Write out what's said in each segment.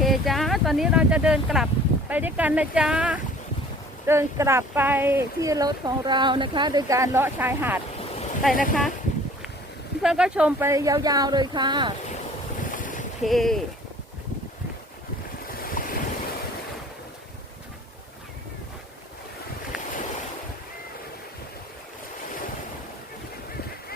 เคจ้า ตอนนี้เราจะเดินกลับไปด้วยกันนะจ้า เดินกลับไปที่รถของเรานะคะ โดยการเลาะชายหาดไปนะคะ เพื่อนก็ชมไปยาวๆเลยค่ะโอเค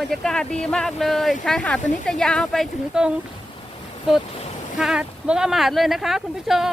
บรรยากาศดีมากเลย ชายหาดตัวนี้จะยาวไปถึงตรงสุดหาดเมืองอามาดเลยนะคะ คุณผู้ชม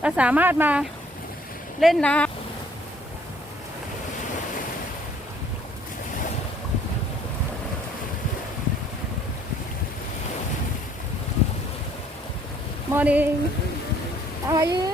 เราสามารถมาเล่นน้ำ Morning How are you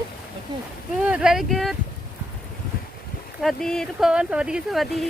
Good very good สวัสดีทุกคน สวัสดีสวัสดี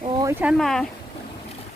โอ้ยฉันมา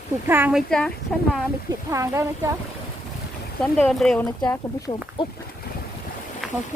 ถูกทางไหมจ๊ะ ฉันมาไม่ผิดทางแล้วนะจ๊ะ ฉันเดินเร็วนะจ๊ะคุณผู้ชม อุ๊บ โอเค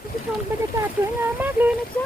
คุณผู้ชมบรรยากาศสวยงามมากเลยนะจ๊ะ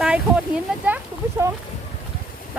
ตายโขดหินนะจ๊ะ คุณผู้ชม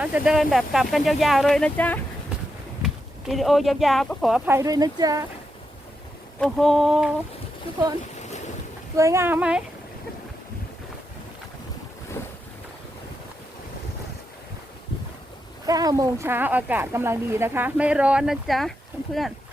เราจะเดินแบบกลับกันยาวๆเลยนะจ๊ะวิดีโอยาวๆก็ขออภัยด้วยนะจ๊ะโอ้โห ทุกคน สวยงามไหมเก้าโมงเช้าอากาศกำลังดีนะคะ ไม่ร้อนนะจ๊ะเพื่อนๆ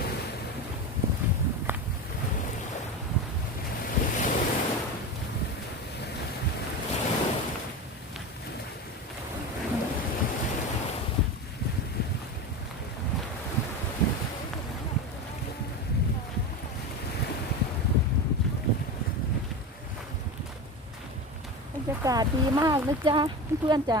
ากาศดีมากนะจ๊ะเพื่อนๆจ๋า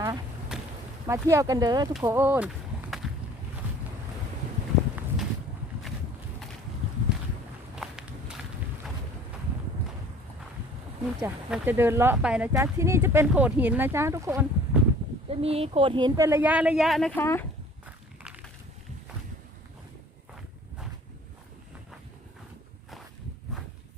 มาเที่ยวกันเด้อทุกคนนี่จ้ะเราจะเดินเลาะไปนะจ๊ะที่นี่จะเป็นโขดหินนะจ๊ะทุกคน จะมีโขดหินเป็นระยะระยะนะคะ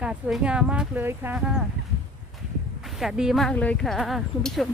ากาศสวยงามมากเลยค่ะ อากาศดีมากเลยค่ะ คุณผู้ชม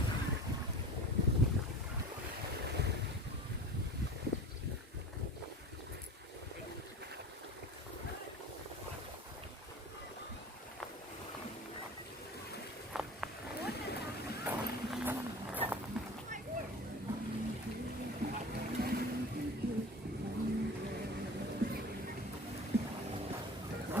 ขา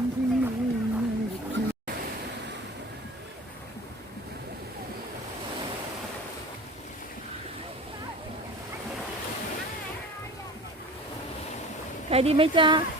ยดีไหมจ๊ะ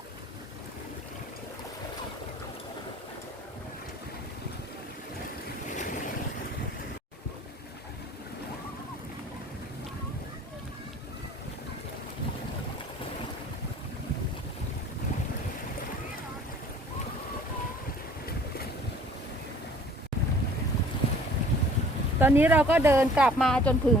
ตอนนี้เราก็เดินกลับมาจนถึง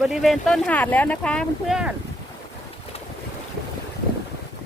บริเวณต้นหาดแล้วนะคะเพื่อน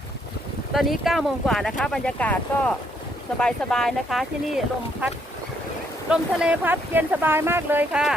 ๆ ตอนนี้9โมงกว่านะคะ บรรยากาศก็สบายๆนะคะ ที่นี่ลมพัด ลมทะเลพัดเย็นสบายมากเลยค่ะ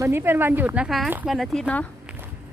วันนี้เป็นวันหยุดนะคะ วันอาทิตย์เนาะ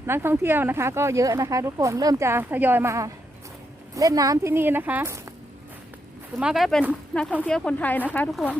นักท่องเที่ยวนะคะ ก็เยอะนะคะ ทุกคนเริ่มจะทยอยมาเล่นน้ำที่นี่นะคะส่วนมากก็เป็นนักท่องเที่ยวคนไทยนะคะ ทุกคน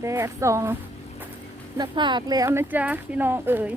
แดดส่องหน้าผากแล้วนะจ๊ะพี่น้องเอ๋ย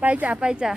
ไปจ้ะไปจ้ะ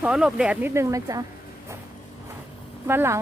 ขอหลบแดดนิดนึงนะจ๊ะ วันหลัง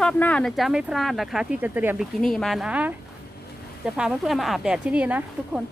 รอบหน้านะจ๊ะไม่พลาดนะคะ ที่จะเตรียมบิกินี่มานะ จะพาเพื่อนๆมาอาบแดดที่นี่นะทุกคน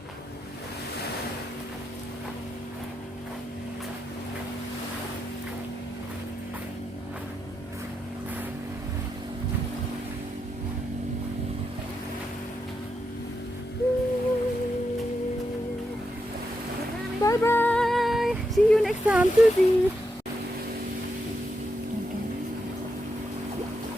Bye bye. See you next time, Susie.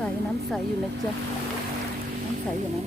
ใสน้ำใสอยู่นะจ๊ะน้ำใสอยู่นะ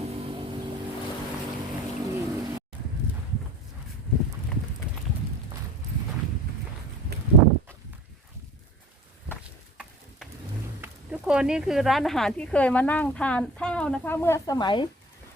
ทุกคนนี่คือร้านอาหารที่เคยมานั่งทานข้าวนะคะ เมื่อสมัย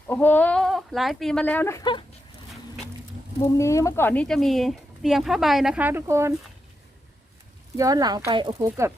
โอ้โห หลายปีมาแล้วนะคะ มุมนี้เมื่อก่อนนี้จะมีเตียงผ้าใบนะคะ ทุกคน ย้อนหลังไปโอ้โหเกับ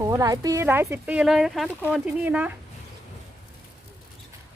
หหลายปีหลายสิบปีเลยนะคะ ทุกคนที่นี่นะ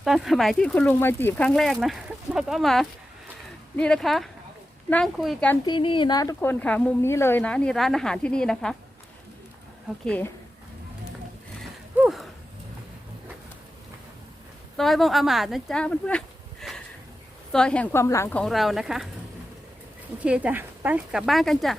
ตอนสมัยที่คุณลุงมาจีบครั้งแรกนะเราก็มา นี่นะคะ นั่งคุยกันที่นี่นะ ทุกคนค่ะ มุมนี้เลยนะ นี่ร้านอาหารที่นี่นะคะ โอเคฮู้ซอยบงอามาดนะจ๊ะเพื่อนๆซอยแห่งความหลังของเรานะคะ โอเคจ้ะ ไปกลับบ้านกันจ้ะ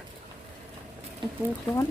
โอ้โหร้อน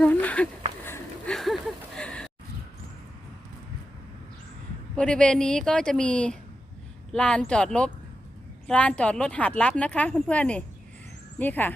ร้อนมาก บริเวณนี้ก็จะมีลานจอดรถลานจอดรถหาดลับนะคะเพื่อนๆนี่นี่ค่ะ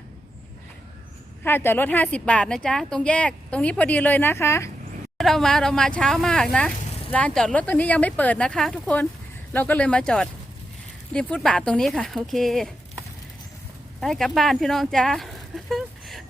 ค่าจอดรถห้าสิบาทนะจ๊ะตรงแยกตรงนี้พอดีเลยนะคะ เรามาเรามาเช้ามากนะลานจอดรถตรงนี้ยังไม่เปิดนะคะ ทุกคนเราก็เลยมาจอดริมฟุตบาทตรงนี้ค่ะ โอเคไปกลับบ้านพี่น้องจ้า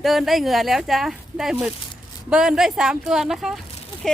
เดินได้เหงื่อแล้วจ้าได้หมึกเบิร์นด้วยสามตัวนะคะ โอเค